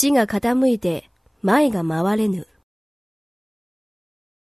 地が傾いて前が回れぬ。